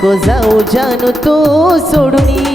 नको जाऊ जानू तो सोडूनी.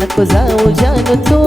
नको जाऊ जानू तो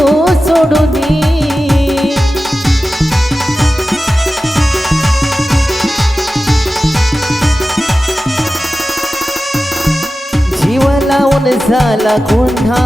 सोडूनी. लावून झाला गुन्हा.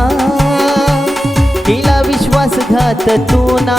केला विश्वासघात तू ना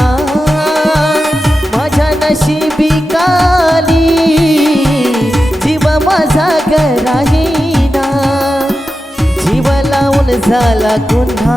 माझ्या नशी झाला गुन्हा.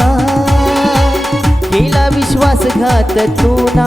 केला विश्वासघात तू ना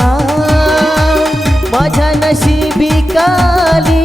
माझ्या नशिबी काली.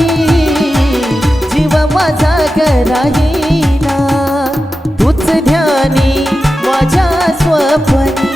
जीव माझा कराहीना तूच ध्यानी माझ्या स्वपनी.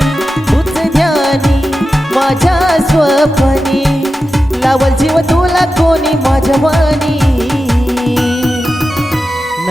तूच ध्यानी माझ्या स्वपनी. लावल जीव तुला कोणी माझ्या वाणी.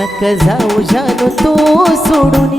नक जाऊ जानू तू सोडून.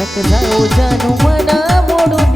नक जाऊ जानू मना मोडून.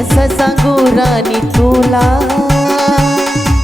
कसं सांगू राणी तुला.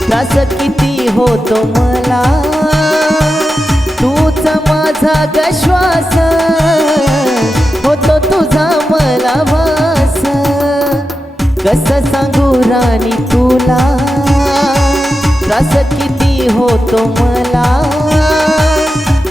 त्रास किती होतो मला. तूच माझा गश्वास. होतो तुझा मला वास. कसं सांगू राणी तुला. त्रास किती होतो मला.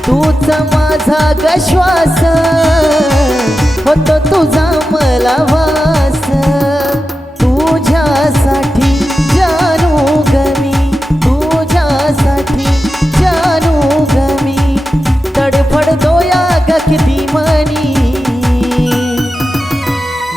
तूच माझा ग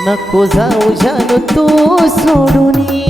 नको जाऊ जानू तू सोडूनी.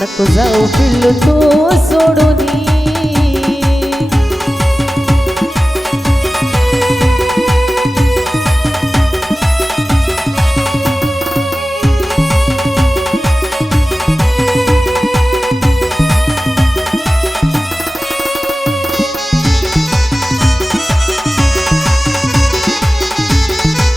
नको जाऊ पिल्लू तू सोडूनी.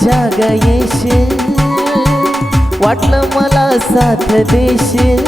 आठवणीत येशील. वाटलं मला साथ देशील.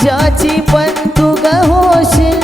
ज्याची पण तू ग होशील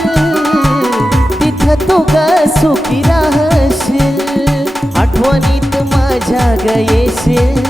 तिथं तू ग सुखी राहशील. आठवणीत माझ्या ग येशील.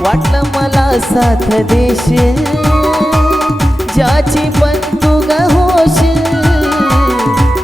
वाटलं मला साथ देशील. ज्याची पण तू ग होशील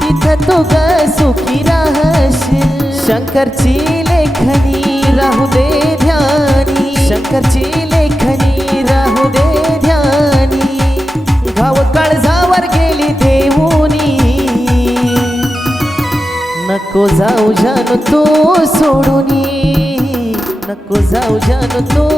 तिथं तू ग सुखी राहशील. शंकरची लेखनी राहू दे ध्यानी. शंकरची लेखनी राहू दे ध्यानी. गाव काळजावर गेली देऊनी. नको जाऊ जान तू सोडूनी. नको जाऊ जान तू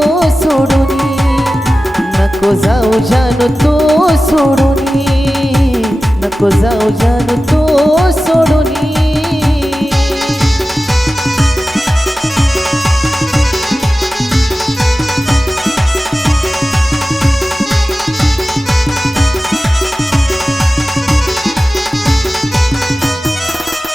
सोडूनी. नको जाऊ जान तू सोडूनी. नको जाऊ जान तू सोडूनी.